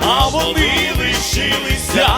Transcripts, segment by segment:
а вони лишилися,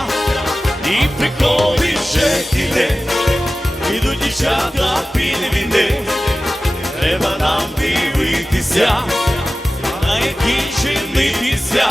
і приходить вже кінець, ідуть дівчата під війни, треба нам дивитися, на якій женитися,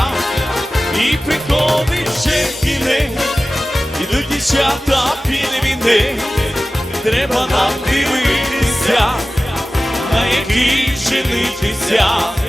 і приходить вже кінець, ідуть дівчата під війни, треба нам дивитися, на якій женитися.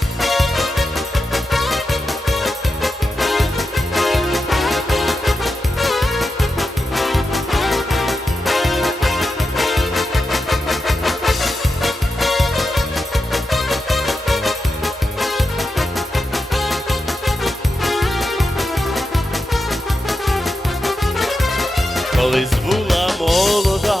Колись була молода,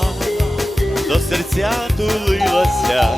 до серця тулилася,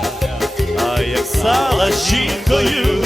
а як стала жінкою,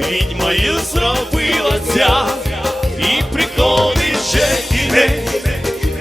відьмою зробилася, і приходить вже кінець,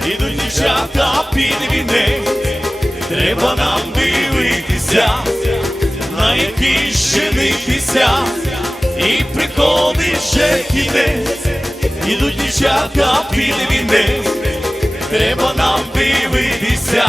ідуть дівчата під вінець, треба нам дивитися, на який женитися, і приходить вже кінець, ідуть дівчата під вінець. Треба нам дивитися,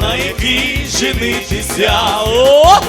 на якій женитися. О!